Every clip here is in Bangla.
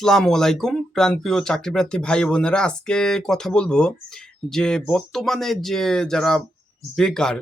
আসসালামু আলাইকুম, প্রাণপ্রিয় চাকরিপ্রার্থী ভাই বোনেরা। আজকে কথা বলব যে, বর্তমানে যে যারা বেকার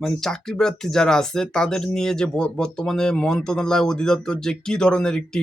মানে চাকরি প্রার্থী যারা আছে, তাদের নিয়ে যে বর্তমানে মন্ত্রণালয় অধিদপ্তর যে কি ধরনের একটি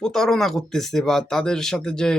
প্রতারণা করতেছে বা তাদের সাথে যে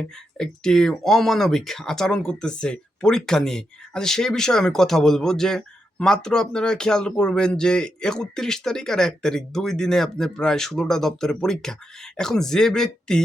একটি অমানবিক আচরণ করতেছে পরীক্ষা নিয়ে আচ্ছা সেই বিষয়ে আমি কথা বলব যে, মাত্র আপনারা খেয়াল করবেন যে, একত্রিশ তারিখ আর এক তারিখ, দুই দিনে আপনার প্রায় ষোলোটা দপ্তরে পরীক্ষা। এখন যে ব্যক্তি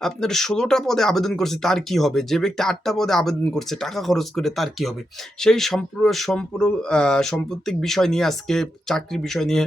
আপনার ষোলোটা পদে আবেদন করছে, তার কি হবে? যে ব্যক্তি আটটা পদে আবেদন করছে, টাকা খরচ করে তার কি হবে? সেই সম্পূর্ণ সম্পূর্ণ সাম্প্রতিক বিষয় নিয়ে আজকে, চাকরির বিষয় নিয়ে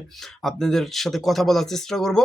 আপনাদের সাথে কথা বলার চেষ্টা করব।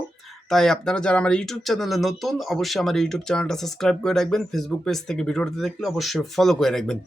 তাই আপনারা যারা আমার ইউটিউব চ্যানেলে নতুন, অবশ্যই আমার ইউটিউব চ্যানেলটা সাবস্ক্রাইব করে রাখবেন। ফেসবুক পেজ থেকে ভিডিওটা দেখলে অবশ্যই ফলো করে রাখবেন।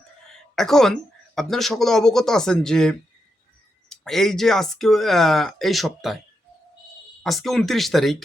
এখন, আপনারা সকলে অবগত আছেন যে, এই যে আজকে এই সপ্তাহে, আজকে উনত্রিশ তারিখ,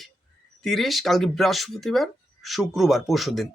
তিরিশ, কালকে বৃহস্পতিবার শুক্রবার, পরশু দিন।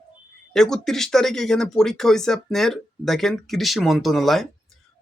একত্রিশ তারিখ এখানে পরীক্ষা হয়েছে আপনার, দেখেন, কৃষি মন্ত্রণালয়,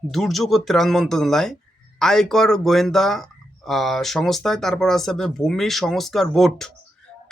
দুর্যোগ ও ত্রাণ মন্ত্রণালয়, আয়কর গোয়েন্দা সংস্থায় তারপর আছে আপনার ভূমি সংস্কার বোর্ড,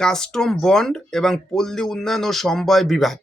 কাস্টম বন্ড এবং পল্লী উন্নয়ন ও সমবায় বিভাগ,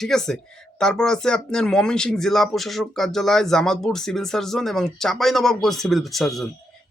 ঠিক আছে? তারপর আছে আপনার ময়মনসিংহ জেলা প্রশাসক কার্যালয় জামাতপুর সিভিল সার্জন এবং Chapai Nawabganj civil surgeon,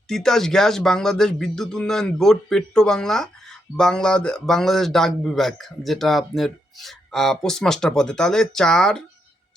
Titas gas, Bangladesh বিদ্যুৎ উন্নয়ন বোর্ড পেট্রো বাংলা বাংলা বাংলাদেশ ডাক বিভাগ, যেটা আপনার পোস্টমাস্টার পদে। তাহলে চার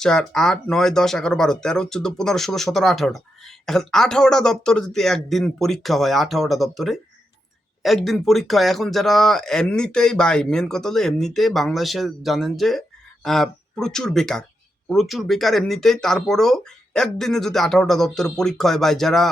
চার, আট, নয়, দশ, এগারো, বারো, তেরো, চোদ্দ, পনেরো, ষোলো, সতেরো, আঠারোটা। এখন আঠারোটা দপ্তরে যদি একদিন পরীক্ষা হয়, আঠারোটা দপ্তরে, একদিন পরীক্ষা হয়, এখন যারা এমনিতেই বাই মেন কথা হলো এমনিতেই বাংলাদেশে জানেন যে প্রচুর বেকার। প্রচুর বেকার এমনিতেই, তারপরেও একদিনে যদি আঠারোটা দপ্তরে পরীক্ষা হয় বা যারা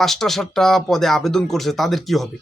পাঁচটা, সাতটা পদে আবেদন করছে, তাদের কি হবে?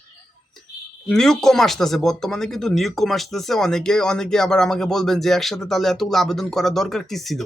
নিয়োগ কম আসতেছে, বর্তমানে কিন্তু নিয়োগ কম আসতেছে, অনেকে অনেকে আবার আমাকে বলবেন যে একসাথে তাহলে এতগুলো আবেদন করার দরকার কি ছিল?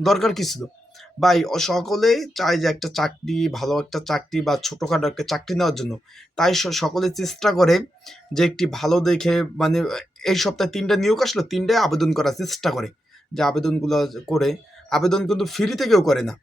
দরকার কি ছিল? ভাই সকলেই চায় যে একটা চাকরি, ভালো একটা চাকরি বা ছোটোখাটো একটা চাকরি নেওয়ার জন্য। তাই সকলে চেষ্টা করে যে একটি ভালো দেখে মানে এই সপ্তাহে তিনটা নিয়োগ আসলো তিনটায় আবেদন করার চেষ্টা করে। যে আবেদনগুলো করে, আবেদন কিন্তু ফ্রিতে কেউ করে না।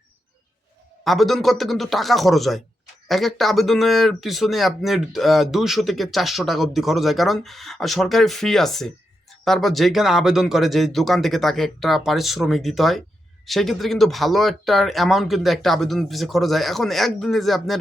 আবেদন করতে কিন্তু টাকা খরচ হয়। এক একটা আবেদনের পিছনে আপনি দুইশো থেকে চারশো টাকা অবধি খরচ হয়। কারণ সরকারি ফি আছে। তারপর যেখানে আবেদন করে, যে দোকান থেকে তাকে একটা পারিশ্রমিক দিতে হয় সেই ক্ষেত্রে কিন্তু ভালো একটা অ্যামাউন্ট কিন্তু একটা আবেদন পিছিয়ে খরচ হয়। এখন একদিনে যে আপনার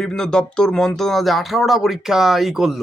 বিভিন্ন দপ্তর, মন্ত্রণালয় যে আঠারোটা পরীক্ষা ই করল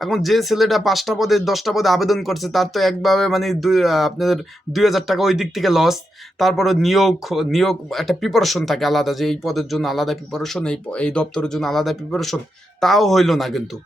এখন যে ছেলেটা পাঁচটা পদে, দশটা পদে আবেদন করছে, তার তো একভাবে মানে দুই আপনাদের দুই হাজার টাকা ওই দিক থেকে লস তারপরে নিয়োগ নিয়োগ একটা প্রিপারেশন থাকে আলাদা, যে এই পদের জন্য আলাদা প্রিপারেশন এই এই দপ্তরের জন্য আলাদা প্রিপারেশন তাও হইল না কিন্তু।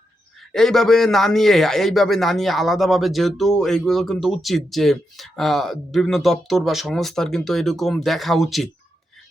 এইভাবে না নিয়ে, এইভাবে না নিয়ে আলাদাভাবে যেহেতু এইগুলো কিন্তু উচিত যে বিভিন্ন দপ্তর বা সংস্থার কিন্তু এরকম দেখা উচিত।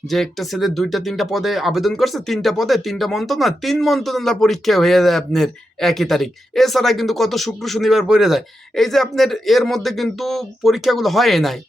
যে একটা ছেলে দুইটা, তিনটা পদে আবেদন করছে, তিনটা পদে তিনটা মন্ত্রণালয় তিন মন্ত্রণালয় পরীক্ষা হয়ে যায় আপনার একই তারিখ। এছাড়া কিন্তু কত শুক্র শনিবার পড়ে যায়। এই যে আপনার এর মধ্যে কিন্তু পরীক্ষাগুলো হয় নাই।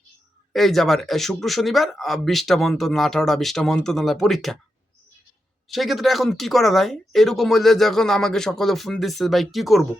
এই যে আবার শুক্র শনিবার বিশটা মন্ত্রণালয় আঠারোটা, বিশটা মন্ত্রণালয় পরীক্ষা। সেই ক্ষেত্রে এখন কি করা যায়? এরকম হইলে যখন আমাকে সকলে ফোন দিচ্ছে, ভাই, কি করব?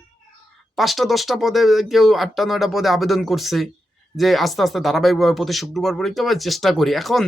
পাঁচটা, দশটা পদে কেউ আটটা, নয়টা পদে আবেদন করছে। যে আস্তে আস্তে ধারাবাহিকভাবে প্রতি শুক্রবার পরীক্ষা চেষ্টা করি। এখন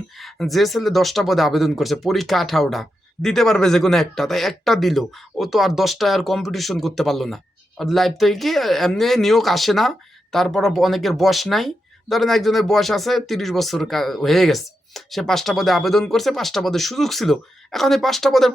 যে ছেলে দশটা পদে আবেদন করছে, পরীক্ষা আঠারোটা, দিতে পারবে যে কোনো একটা, তাই একটা দিল। ও তো আর দশটা আর কম্পিটিশন করতে পারল না। আর লাইফ থেকে কি, এমনি নিয়োগ আসে না, তারপর অনেকের বয়স নাই। ধরেন একজনের বয়স আছে তিরিশ বছর হয়ে গেছে। সে পাঁচটা পদে আবেদন করছে, পাঁচটা পদের সুযোগ ছিল। এখন এই পাঁচটা পদের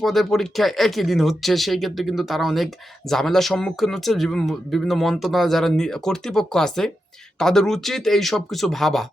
পদের পরীক্ষা একই দিন হচ্ছে, সেই ক্ষেত্রে কিন্তু তারা অনেক ঝামেলার সম্মুখীন হচ্ছে। বিভিন্ন- মন্ত্রণালয় যারা কর্তৃপক্ষ আছে, তাদের উচিত এই সব কিছু ভাবা,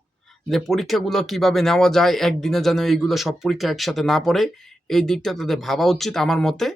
যে পরীক্ষাগুলো কীভাবে নেওয়া যায়, একদিনে যেন এইগুলো সব পরীক্ষা একসাথে না পড়ে। এই দিকটা তাদের ভাবা উচিত আমার মতে।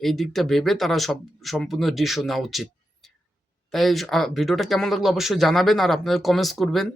এই দিকটা ভেবে তারা সব, সম্পূর্ণ ডিসিশন নেওয়া উচিত। তাই ভিডিওটা কেমন লাগল অবশ্যই জানাবেন, আর আপনারা কমেন্টস করবেন।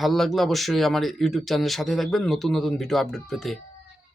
ভালো লাগলে অবশ্যই আমার ইউটিউব চ্যানেলের সাথে থাকবেন। নতুন নতুন ভিডিও আপডেট পেতে।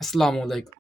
আসসালামু আলাইকুম।